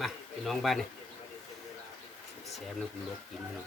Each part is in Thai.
มาพี่น้องบ้านนี่แซมนะคุณลกกินน้อง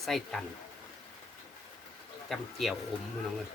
ไส้ตันจำเจียวขมพี่น้องเลย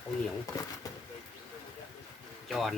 ข้าวเหนียวจอน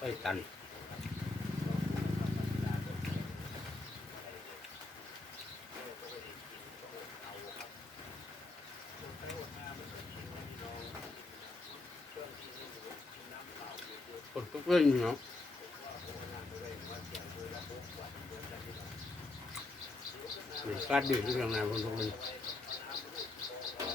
ไส้ตัน คนทุกเรื่องเนาะเหมือนกล้า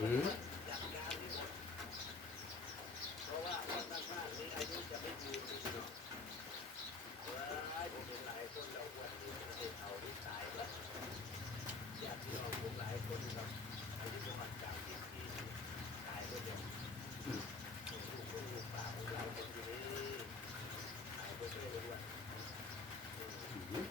嗯。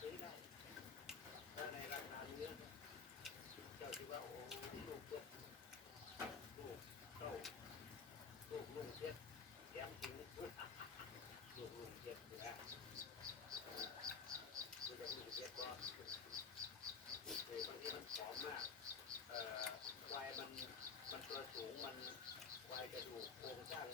มอได้ถ้างหืมครับ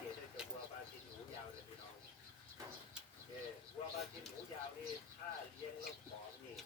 เกตได้จาวัวบาชินหมูยาวเลยพี่น้องเออวัวบาชินหมูยาวนี่ถ้าเลี้ยงแล้วผอมนี่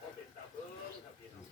ก็เป็นตะเบิ้งครับพี่น้อง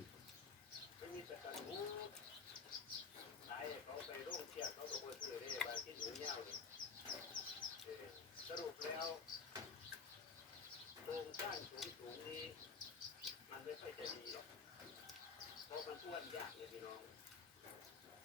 ไม่มีแต่ตะหูขายเขาไปโรงเชียเขาบากินหมูยาวนี่เออสรุปแล้วโครงสร้างสูงสูงๆนี้ มันไม่ค่อยจะดีหรอกเพราะมันอ้วนยากเลยพี่น้อง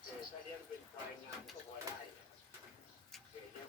เออถ้าเลี้ยงเป็นควายงามก็พอได้นะ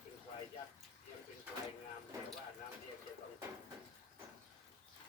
เป็นควายยักษ์ยังเป็นควายงามแต่ว่าน้ำเลี้ยงจะต้อง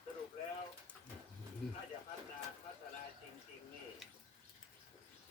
สรุปแล้ว ถ้าจะพัฒนาพัฒนาจริงๆนี่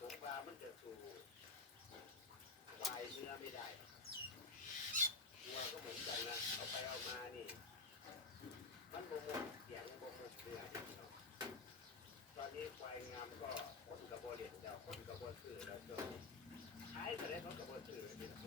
สงปลามันจะสู่ควายเนื้อไม่ได้วัวก็เหมือนกันนะเอาไปเอามานี่ มันบ่มุกเสียงบ่มุกเนื้อนี่พี่น้องตอนนี้ควายงามก็คนกระโบเรียนแล้วคนกระโบซื้อแล้วจนขายก็ได้เขากระโบซื้อเลยพี่น้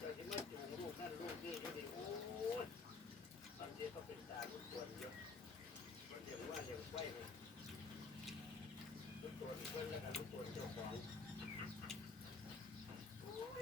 เดี๋ยมาจูงลูกนั่นลูกนี่ก็ดีโอ้ยบางทีก็เป็นตาลูกตัเยอะมันเดี๋ยว่าเดี๋ยวไฟมันลูกตัเพื่อแล้วกัลูกตัเจ้าของ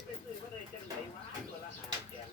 ไปซื้อมาได้จัไหนวะตัวละหาแกง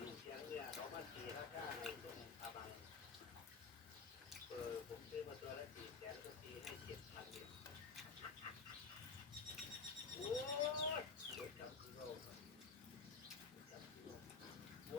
ลูกแกงเนี่ยเขามาตีราคาในตรงอาบังเออผมซื้อมาตัวละสี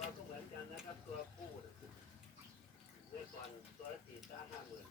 วัวก็เหมือนกันนะครับตัวผู้เมื่อก่อนตัวละสี่จ้าห้าหมื่น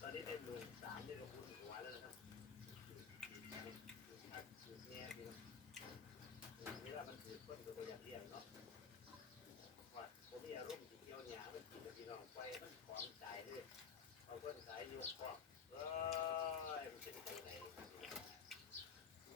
ตอนนี้ได้หมื่นสามนี่ก็บุญหัวแล้วนะครับพักถือแง่ดีครับเวลามันถือคนก็บ่อยากเลี้ยงเนาะว่าผมมีอารมณ์ที่เกี่ยวหยามันกินกับพี่น้องไปมันของตายเลยเอาคนขายโยกคอกเอ้ยมันเป็นไปไหน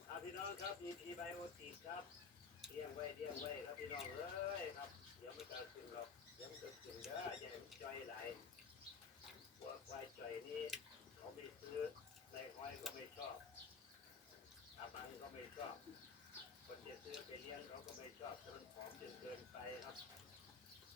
อาพี่น้องครับมีพีไบโอติกครับ เลี้ยงไว้เลี้ยงไว้ครับพี่น้องเอ้ยครับเดี๋ยวมันจะขึ้นหรอกเดี๋ยวมันจะขึ้นเด้ออย่าให้มันจ่อยไหลวัวควายจ่อยนี่เขาไม่ซื้อในห้อยก็ไม่ชอบอาบังก็ไม่ชอบคนจะซื้อไปเลี้ยงเขาก็ไม่ชอบเพราะมันผอมจนเกินไปครับ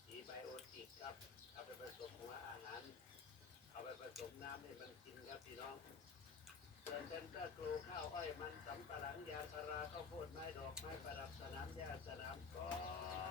ดีไบโอติกครับเอาไปผสมหัวอาหารเอาไปผสมน้ำให้มันกินครับพี่น้อง เดินเซนเตอร์กลูข้าวอ้อยมันสำปะหลังยางพาราข้าวโพดไม้ดอกไม้ประดับสนามหญ้าสนามกอ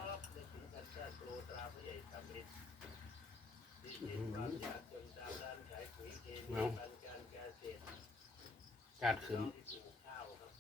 ล์ฟนึกถึงเซนเตอร์กลูตราพระใหญ่สำริดดีเจความยากจนตามร้านขายปุ๋ยเคมีพันธุ์การเกษตรการพี่ขึ้นน้องที่ปลูกข้าวครับ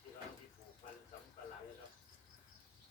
พี่น้องที่ปลูกมันสำปะหลังครับ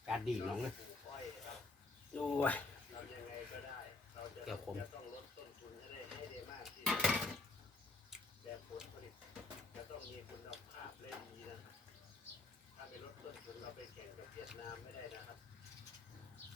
การดีพี่น้องเลยที่ปลูกอ้อยครับโอ้ยเรายังไงก็ได้ เราจะเกี่ยวผมจะต้องลดต้นทุนให้ได้ให้ได้มากที่สุดแต่ผลผลิตจะต้อง มีคุณภาพและดีนะครับถ้าไปลดต้นทุนเราไปแข่งกับเวียดนามไม่ได้นะครับ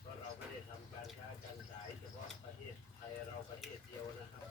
เพราะเราไม่ได้ทำการค้าการขายเฉพาะประเทศไทยเราประเทศเดียวนะครับ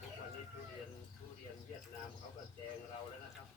ทุกวันนี้ทุเรียนทุเรียนเวียดนามเขาก็แซงเราแล้วนะครับ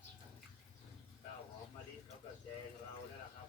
ข้าวหอมมะลิเขาก็แซงเราแล้วนะครับ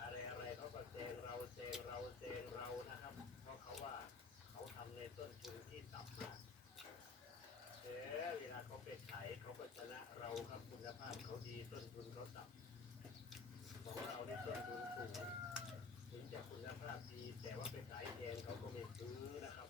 อะไรอะไรเขาก็แซงเราแซงเราแซงเรานะครับ เพราะเขาว่าเขาทำในต้นทุนที่ต่ำ เวลาเขาไปขายเขาก็ชนะเราครับคุณภาพเขาดีต้นทุนเขาต่ำของเราในต้นทุนสูงถึงจะคุณภาพดีแต่ว่าไปขายแพงเขาก็ไม่ซื้อนะครับ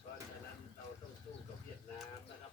เพราะฉะนั้นเราต้องสู้กับเวียดนามนะครับ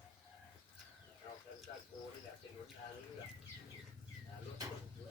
เราเป็นซาโกนี่แหละเป็นหนทางเลือกอ่าลดต้นทุน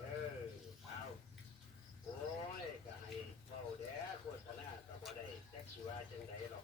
เออเอาโอ้ยก็ให้เฝ้าแด้โฆษณาก็บ่ได้แจ็คสิว่าจังไดหรอกเออข่าวค่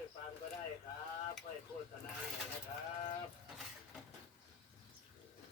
อยฟังก็ได้ครับค่อยโฆษณาหน่อยนะครับ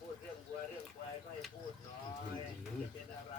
พูดเรื่องวัวเรื่องควายก็ให้พูดหน่อยจะเป็นอะไร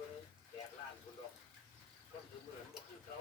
คุณกับเพิ่งแปดล้านคุณหรอกก็คือเหมือนก็คือเขา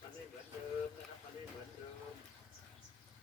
มันไม่เหมือนเดิมนะครับมันไม่เหมือนเดิม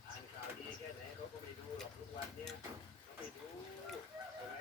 อ่านข่าวดีแค่ไหนเขาก็ไม่ดูหรอกทุกวันเนี้ยเขาไม่ดูใช่ไหม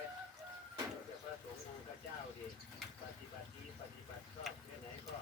เราจะพระสงฆ์องค์เจ้าดิปฏิบัติดีปฏิบัติชอบแค่ไหนก็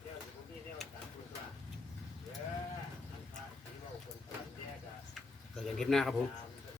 เรื่องผมมีแนวสั่งคุณว่าเออท่านพระที่ว่าคนสอนแยกอะเจอกันคลิปหน้าครับผม